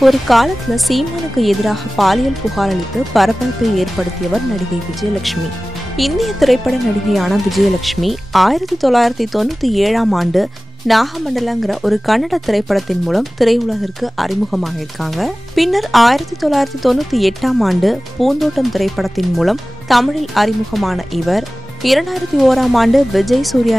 ஒரு காலத்துல சீமானுக்கு எதிராக பாலியல் புகார் அளித்து பரபரப்பை ஏற்படுத்தியவர் நடிகை விஜயலட்சுமி. இந்திய திரைப்பட நடிகையான விஜயலட்சுமி ஆயிரத்தி தொள்ளாயிரத்தி தொண்ணூத்தி ஏழாம் ஆண்டு நாகமண்டலங்கிற ஒரு கன்னட திரைப்படத்தின் மூலம் திரையுலகிற்கு அறிமுகமாகியிருக்காங்க. பின்னர் ஆயிரத்தி தொள்ளாயிரத்தி தொண்ணூத்தி எட்டாம் ஆண்டு பூந்தோட்டம் திரைப்படத்தின் மூலம் தமிழில் அறிமுகமான இவர் இரண்டாயிரத்தி ஓராம் ஆண்டு விஜய் சூர்யா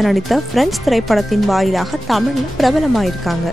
நடித்த பிரெஞ்சு திரைப்படத்தின் வாயிலாக தமிழில் பிரபலமாயிருக்காங்க.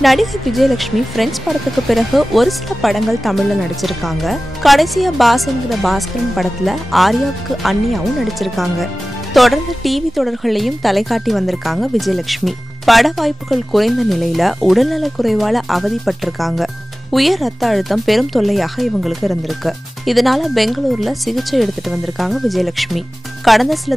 நடிகை விஜயலட்சுமி ஃப்ரெண்ட்ஸ் படத்துக்கு பிறகு ஒரு சில படங்கள் தமிழ்ல நடிச்சிருக்காங்க. கடைசியா பாஸ்ங்கிற பாஸ்கரன் படத்துல ஆர்யாவுக்கு அன்னியாவும் நடிச்சிருக்காங்க. தொடர்ந்து டிவி தொடர்களையும் தலைகாட்டி வந்திருக்காங்க விஜயலட்சுமி. பட வாய்ப்புகள் குறைந்த நிலையில உடல்நலக் குறைவால அவதிப்பட்டிருக்காங்க. உயர் ரத்த அழுத்தம் பெரும் தொல்லையாக இவங்களுக்கு இருந்திருக்கு. இதனால பெங்களூர்ல சிகிச்சை எடுத்துட்டு வந்திருக்காங்க விஜயலட்சுமி. கடந்த சில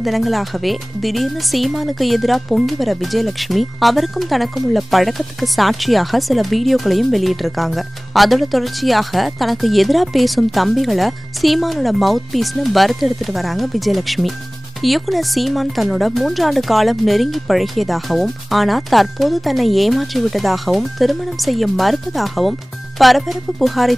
தினங்களாகவே திடீர்னு சீமானுக்கு எதிராக பொங்கி வர விஜயலட்சுமி அவருக்கும் தனக்கும் உள்ள பழக்கத்துக்கு சாட்சியாக சில வீடியோக்களையும் வெளியிட்டிருக்காங்க. அதோட தொடர்ச்சியாக தனக்கு எதிராக பேசும் தம்பிகளை சீமானோட மவுத் பீஸ்னு வறுத்தெடுத்துட்டு வராங்க விஜயலட்சுமி. இயக்குனர் சீமான் தன்னோட மூன்றாண்டு காலம் நெருங்கி பழகியதாகவும் ஆனா தற்போது தன்னை ஏமாற்றி விட்டதாகவும் திருமணம் செய்ய மறுப்பதாகவும் பரபரப்பு புகாரை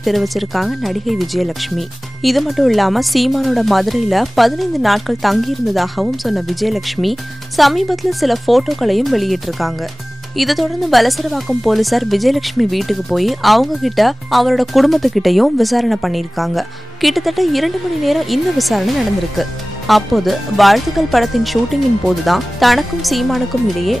தெரிவிச்சிருக்காங்க நடிகை விஜயலட்சுமி. இது மட்டும் இல்லாம சீமானோட மதுரையில பதினைந்து நாட்கள் தங்கியிருந்ததாகவும் சொன்ன விஜயலட்சுமி சமீபத்துல சில போட்டோக்களையும் வெளியிட்டிருக்காங்க. இதை தொடர்ந்து பலசரவாக்கம் போலீசார் விஜயலட்சுமி வீட்டுக்கு போய் அவங்க கிட்ட அவரோட குடும்பத்துக்கிட்டையும் விசாரணை பண்ணியிருக்காங்க. கிட்டத்தட்ட இரண்டு மணி நேரம் இந்த விசாரணை நடந்திருக்கு. அப்போது வாழ்த்துக்கள் படத்தின் ஷூட்டிங்கின் போதுதான் தனக்கும் சீமானுக்கும் இடையே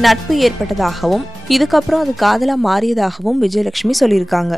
நட்பு ஏற்பட்டதாகவும் இதுக்கப்புறம் அது காதலா மாறியதாகவும் விஜயலட்சுமி சொல்லியிருக்காங்க.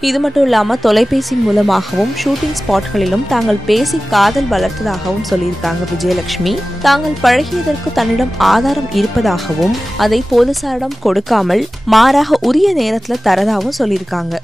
இது மட்டும் இல்லாமல் தொலைபேசி மூலமாகவும் ஷூட்டிங் ஸ்பாட்களிலும் தாங்கள் பேசி காதல் வளர்த்ததாகவும் சொல்லியிருக்காங்க விஜயலட்சுமி. தாங்கள் பழகியதற்கு தன்னிடம் ஆதாரம் இருப்பதாகவும் அதை போலீசாரிடம் கொடுக்காமல் மாறாக உரிய நேரத்தில் தரதாகவும் சொல்லியிருக்காங்க.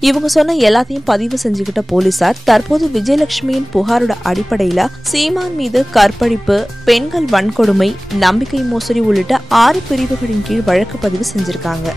இவங்க சொன்ன எல்லாத்தையும் பதிவு செஞ்சுக்கிட்ட போலீசார் தற்போது விஜயலட்சுமியின் புகாரோட அடிப்படையில சீமான் மீது கற்பழிப்பு பெண்கள் வன்கொடுமை நம்பிக்கை மோசடி உள்ளிட்ட ஆறு பிரிவுகளின் கீழ் வழக்கு பதிவு செஞ்சிருக்காங்க.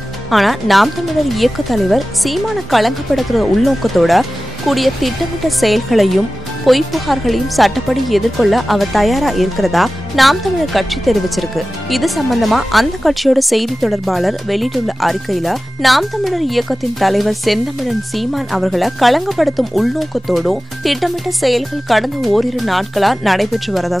ஆனா நாம் தமிழர் இயக்க தலைவர் சீமான களங்கப்படுத்துற உள்நோக்கத்தோட கூடிய திட்டமிட்ட செயல்களையும் பொய் புகார்களையும் சட்டப்படி எதிர்கொள்ள அவர் தயாரா இருக்கிறதா நாம் தமிழர் கட்சி தெரிவிச்சிருக்கு. இது சம்பந்தமா அந்த கட்சியோட செய்தி தொடர்பாளர் வெளியிட்டுள்ள அறிக்கையில நாம் தமிழர் இயக்கத்தின் தலைவர் செந்தமிழன் சீமான் அவர்களை களங்கப்படுத்தும் உள்நோக்கத்தோடும் திட்டமிட்ட செயல்கள் கடந்த ஓரிரு நாட்களா நடைபெற்று வரதா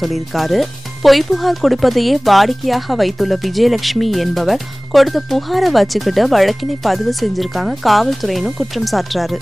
சொல்லியிருக்காரு. பொய் புகார் கொடுப்பதையே வாடிக்கையாக வைத்துள்ள விஜயலட்சுமி என்பவர் கொடுத்த புகாரை வச்சுக்கிட்டு வழக்கினை பதிவு செஞ்சிருக்காங்க. காவல்துறையினும் குற்றம் சாட்டுறாரு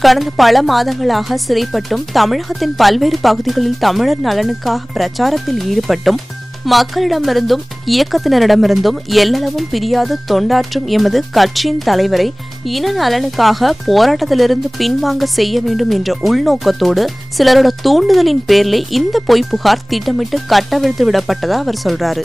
கடந்த பல மாதங்களாக சிறைப்பட்டும் தமிழகத்தின் பல்வேறு பகுதிகளில் தமிழர் நலனுக்காக பிரச்சாரத்தில் ஈடுபட்டும் மக்களிடமிருந்தும் இயக்கத்தினரிடமிருந்தும் எல்லளவும் பிரியாது தொண்டாற்றும் எமது கட்சியின் தலைவரை இன நலனுக்காக போராட்டத்திலிருந்து பின்வாங்க செய்ய வேண்டும் என்ற உள்நோக்கத்தோடு சிலரோட தூண்டுதலின் பேர்ல இந்த பொய் புகார் திட்டமிட்டு கட்டவிழ்த்து விடப்பட்டதா அவர் சொல்றாரு.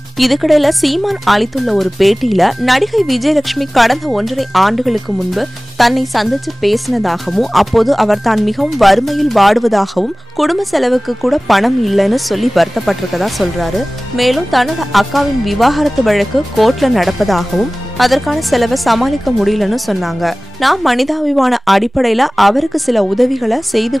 இதுக்கிடையில சீமான் அளித்துள்ள ஒரு பேட்டியில நடிகை விஜயலட்சுமி கடந்த ஒன்றரை ஆண்டுகளுக்கு முன்பு தன்னை சந்திச்சு பேசினதாகவும் அப்போது அவர் தான் மிகவும் வறுமையில் வாடுவதாகவும் குடும்ப செலவுக்கு கூட பணம் இல்லைன்னு சொல்லி வருத்தப்பட்டிருக்கதா சொல்றாரு. மேலும் தனது அக்காவின் விவாகரத்து வழக்கு கோர்ட்ல நடப்பதாகவும் அதற்கான செலவை சமாளிக்க முடியலன்னு சொன்னாங்க. நான் மனிதாபிமான அடிப்படையில அவருக்கு சில உதவிகளை செய்து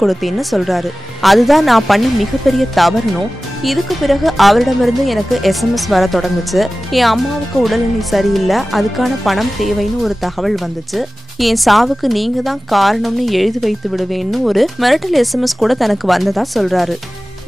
கொடுத்தேன்னு சொல்றாரு. அதுதான் நான் பண்ண மிகப்பெரிய தவறுனும் இதுக்கு பிறகு அவரிடமிருந்து எனக்கு எஸ்எம்எஸ் வர தொடங்குச்சு. என் அம்மாவுக்கு உடல்நிலை சரியில்லை அதுக்கான பணம் தேவைன்னு ஒரு தகவல் வந்துச்சு. என் சாவுக்கு நீங்க தான் காரணம்னு எழுதி வைத்து விடுவேன்னு ஒரு மிரட்டல் எஸ்எம்எஸ் கூட தனக்கு வந்ததா சொல்றாரு.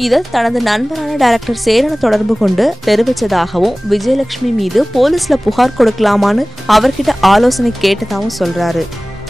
இதை தனது நண்பரான டைரக்டர் சேரனை தொடர்பு கொண்டு தெரிவிச்சதாகவும் விஜயலட்சுமி மீது போலீஸ்ல புகார் கொடுக்கலாமான்னு அவர்கிட்ட ஆலோசனை கேட்டதாகவும் சொல்றாரு.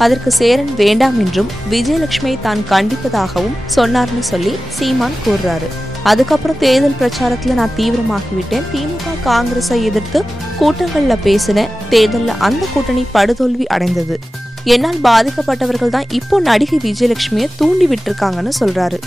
அதற்கு சேரன் வேண்டாம் என்றும் விஜயலட்சுமியை தான் கண்டிப்பதாகவும் சொன்னார்னு சொல்லி சீமான் கூறுறாரு. அதுக்கப்புறம் தேர்தல் பிரச்சாரத்துல நான் தீவிரமாகிவிட்டேன். திமுக காங்கிரஸை எதிர்த்து கூட்டங்கள்ல பேசினேன் தேர்தல்ல அந்த கூட்டணி படுதோல்வி அடைந்தது. என்னால் பாதிக்கப்பட்டவர்கள் தான் இப்போ நடிகை விஜயலட்சுமியை தூண்டி விட்டுருக்காங்கன்னு சொல்றாரு.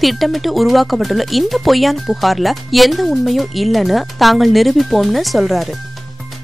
திட்டமிட்டு உருவாக்கப்பட்டுள்ள இந்த பொய்யான புகார்ல எந்த உண்மையும் இல்லைன்னு தாங்கள் நிரூபிப்போம்னு சொல்றாரு.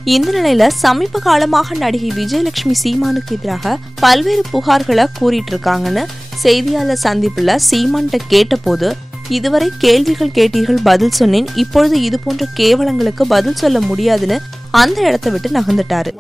இந்த நிலையில சமீப காலமாக நடிகை விஜயலட்சுமி சீமானுக்கு எதிராக பல்வேறு புகார்களை கூறிட்டு இருக்காங்கன்னு செய்தியாளர் சந்திப்புல சீமான்கிட்ட கேட்டபோது இதுவரை கேள்விகள் கேட்டீர்கள் பதில் சொன்னேன். இப்பொழுது இது போன்ற கேவலங்களுக்கு பதில் சொல்ல முடியாதுன்னு அந்த இடத்தை விட்டு நகர்ந்துட்டாரு.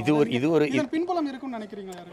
இது ஒரு இது ஒரு பின்புலம் இருக்கும்னு நினைக்கிறீங்களா?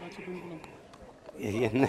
என்ன?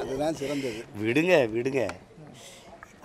அதுதான் சிறந்தது. விடுங்க விடுங்க.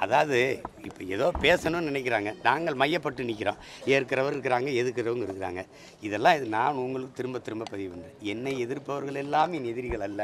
அதாவது இப்போ ஏதோ பேசணும்னு நினைக்கிறாங்க. நாங்கள் மையப்பட்டு நிற்கிறோம் ஏற்கிறவர் இருக்கிறாங்க எதிர்க்கிறவங்க இருக்கிறாங்க. இதெல்லாம் இது நான் உங்களுக்கு திரும்ப திரும்ப பதிவு பண்ணுறேன் என்னை எதிர்ப்பவர்கள் எல்லாம் என் எதிரிகள் அல்ல.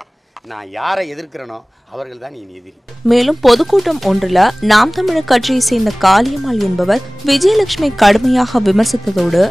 நான் யாரை எதிர்க்கிறேனோ அவர்கள் தான் என் எதிரி. மேலும் பொதுக்கூட்டம் ஒன்றில் நாம் தமிழர் கட்சியை சேர்ந்த காளியம்மாள் என்பவர் விஜயலட்சுமி கடுமையாக விமர்சித்ததோடு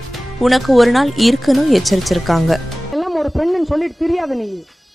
உனக்கு ஒரு நாள் இருக்குன்னு எச்சரிச்சிருக்காங்க எல்லாம் ஒரு பெண்ணுன்னு சொல்லிட்டு தெரியாது நீ.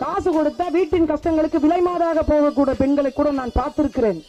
காசு கொடுத்தா வீட்டின் கஷ்டங்களுக்கு விலைமாதாக போகக்கூடிய பெண்களை கூட நான் பார்த்திருக்கிறேன்.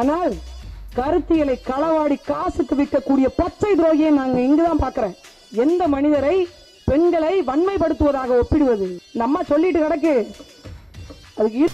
ஆனால் கருத்தியலை களவாடி காசுக்கு விற்கக்கூடிய பச்சை துரோகியை நாங்க இங்குதான் பார்க்கிறேன். எந்த மனிதரை பெண்களை வன்மைப்படுத்துவதாக ஒப்பிடுவது? நம்ம சொல்லிட்டு கிடக்கு.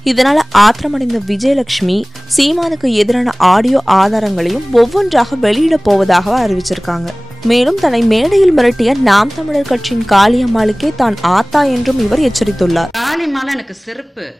இதனால ஆத்திரமடைந்த விஜயலட்சுமி சீமானுக்கு எதிரான ஆடியோ ஆதாரங்களையும் ஒவ்வொன்றாக வெளியிட போவதாக அறிவிச்சிருக்காங்க. மேலும் தன்னை மேடையில் மிரட்டிய நாம் தமிழர் கட்சியின் காளியம்மாளுக்கே தான் ஆத்தா என்றும் இவர் எச்சரித்துள்ளார். காளிமால எனக்கு செருப்பு.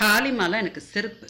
காளிமால எனக்கு செருப்பு.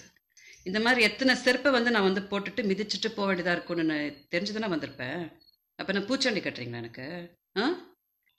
இந்த மாதிரி எத்தனை செருப்பை வந்து நான் வந்து போட்டுட்டு மிதிச்சுட்டு போக வேண்டியதாக இருக்கும்னு நான் தெரிஞ்சுதானே வந்திருப்பேன். அப்போ நான் பூச்சாண்டி கட்டுறீங்களா எனக்கு? ஆ?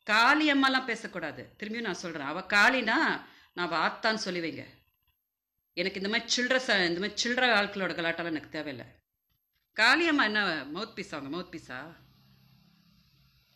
காளி அம்மாலாம் பேசக்கூடாது. திரும்பியும் நான் சொல்கிறேன் அவள் காளினா நான் அவள் ஆத்தான்னு சொல்லி வைங்க எனக்கு இந்த மாதிரி சில்லற ச இந்த மாதிரி சில்லற ஆட்களோட கலாட்டெல்லாம் எனக்கு தேவையில்லை. காளியம்மா என்ன மவுத் பீஸா அவங்க மவுத் பீஸா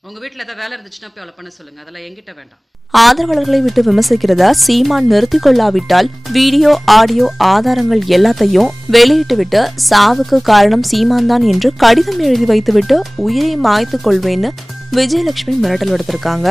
உங்கள் வீட்டில் ஏதாவது வேலை இருந்துச்சுன்னா போய் அவளை பண்ண சொல்லுங்கள் அதெல்லாம் என்கிட்ட வேண்டாம். ஆதரவாளர்களை விட்டு விமர்சிக்கிறத சீமான் நிறுத்திக் கொள்ளாவிட்டால் வீடியோ ஆடியோ ஆதாரங்கள் எல்லாத்தையும் வெளியிட்டுவிட்டு சாவுக்கு காரணம் சீமான் தான் என்று கடிதம் எழுதி வைத்துவிட்டு உயிரை மாய்த்து கொள்வேன்னு விஜயலட்சுமி மிரட்டல் விடுத்திருக்காங்க.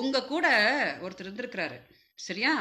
உங்க கூட ஒருத்தர் இருந்திருக்கிறாரு. சரியா?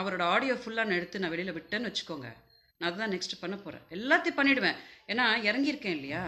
அவரோட ஆடியோ ஃபுல்லாக நான் எடுத்து நான் வெளியில் விட்டேன்னு வச்சுக்கோங்க. நான் அதுதான் நெக்ஸ்ட் பண்ண போகிறேன் எல்லாத்தையும் பண்ணிவிடுவேன் ஏன்னா இறங்கியிருக்கேன் இல்லையா?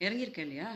இறங்கியிருக்கேன் இல்லையா?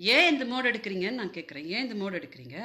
ஏன் இந்த மோடு எடுக்கிறீங்கன்னு நான் கேட்குறேன் ஏன் இந்த மோடு எடுக்கிறீங்க?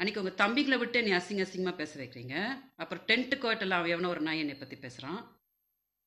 அன்றைக்கி உங்கள் தம்பிகளை விட்டு என்னை அசிங்க அசிங்கமாக பேச வைக்கிறீங்க. அப்புறம் டென்ட்டு கோட்டெல்லாம் எவனோ ஒரு நாய் என்னை பற்றி பேசுகிறான்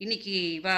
இன்னைக்கு இவா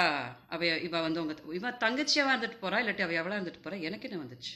அவ இவா வந்து உங்கள் இவன் தங்கச்சியாக இருந்துட்டு போகிறா இல்லாட்டி அவள் எவ்வளோ இருந்துட்டு போகிறா எனக்கு என்ன வந்துச்சு?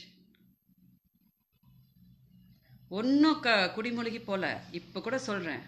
ஒன்றும் க குடிமொழிகி போல. இப்போ கூட சொல்கிறேன்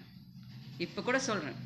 இப்போ கூட சொல்கிறேன்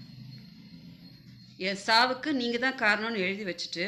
என் சாவுக்கு நீங்கள் தான் காரணம்னு எழுதி வச்சுட்டு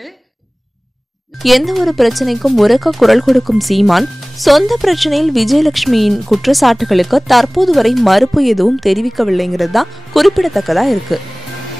எந்த ஒரு பிரச்சனைக்கும் உரக்க குரல் கொடுக்கும் சீமான் சொந்த பிரச்சனையில் விஜயலட்சுமியின் குற்றச்சாட்டுகளுக்கு தற்போது வரை மறுப்பு எதுவும் தெரிவிக்கவில்லைங்கிறது தான் குறிப்பிடத்தக்கதா இருக்கு.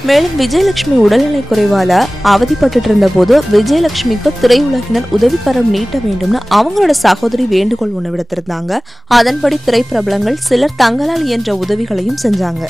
மேலும் விஜயலட்சுமி உடல்நிலை குறைவால அவதிப்பட்டு இருந்த போது விஜயலட்சுமிக்கு திரையுலகினர் உதவிக்கரம் நீட்ட வேண்டும்னு அவங்களோட சகோதரி வேண்டுகோள் ஒன்று விடுத்திருந்தாங்க. அதன்படி திரைப்பிரபலங்கள் சிலர் தங்களால் இயன்ற உதவிகளையும் செஞ்சாங்க.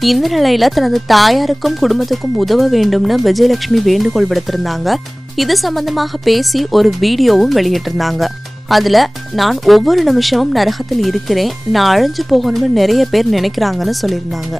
இந்த நிலையில தனது தாயாருக்கும் குடும்பத்துக்கும் உதவ வேண்டும்னு விஜயலட்சுமி வேண்டுகோள் விடுத்திருந்தாங்க. இது சம்பந்தமாக பேசி ஒரு வீடியோவும் வெளியிட்டிருந்தாங்க. அதுல நான் ஒவ்வொரு நிமிஷமும் நரகத்தில் இருக்கிறேன் நான் அழிஞ்சு போகணும்னு நிறைய பேர் நினைக்கிறாங்கன்னு சொல்லியிருந்தாங்க.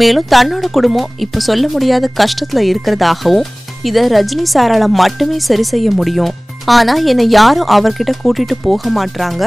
மேலும் தன்னோட குடும்பம் இப்ப சொல்ல முடியாத கஷ்டத்துல இருக்கிறதாகவும் இத ரஜினி சாரால மட்டுமே சரி செய்ய முடியும். ஆனா என்னை யாரும் அவர்கிட்ட கூட்டிட்டு போக மாட்றாங்க.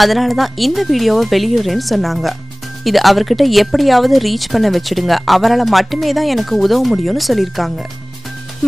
அதனாலதான் இந்த வீடியோவை வெளியிடுறேன்னு சொன்னாங்க. இது அவர்கிட்ட எப்படியாவது ரீச் பண்ண வச்சிடுங்க. அவரால் மட்டுமே தான் எனக்கு உதவ முடியும்னு சொல்லியிருக்காங்க.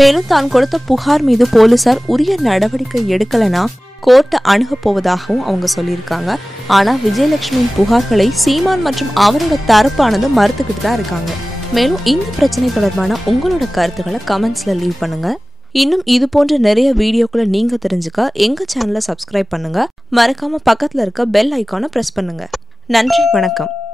மேலும் தான் கொடுத்த புகார் மீது போலீசார் உரிய நடவடிக்கை எடுக்கலைன்னா கோர்ட்டை அணுகப் போவதாகவும் அவங்க சொல்லியிருக்காங்க. ஆனா விஜயலட்சுமியின் புகார்களை சீமான் மற்றும் அவரோட தரப்பானது மறுத்துக்கிட்டு தான் இருக்காங்க. மேலும் இந்த பிரச்சனை தொடர்பான உங்களோட கருத்துக்களை கமெண்ட்ஸ்ல லீவ் பண்ணுங்க. இன்னும் இது போன்ற நிறைய வீடியோக்களை நீங்க தெரிஞ்சுக்க எங்க சேனலை சப்ஸ்கிரைப் பண்ணுங்க. மறக்காம பக்கத்துல இருக்க பெல் ஐக்கானை பிரஸ் பண்ணுங்க. நன்றி வணக்கம்.